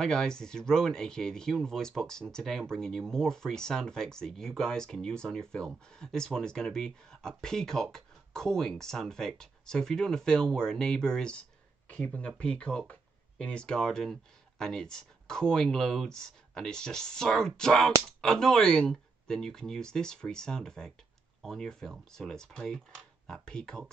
Hi guys, this is Rowan aka the Human Voice Box and today I'm bringing you more free sound effects that you guys can use on your film. This one is going to be a peacock cawing sound effect. So if you're doing a film where a neighbour is keeping a peacock in his garden and it's cawing loads and it's just so damn annoying, then you can use this free sound effect on your film. So let's play that peacock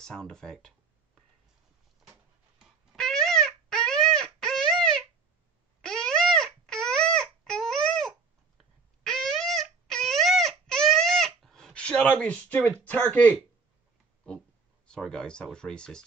sound effect. Shut up, you stupid turkey! Oh, sorry guys, that was racist.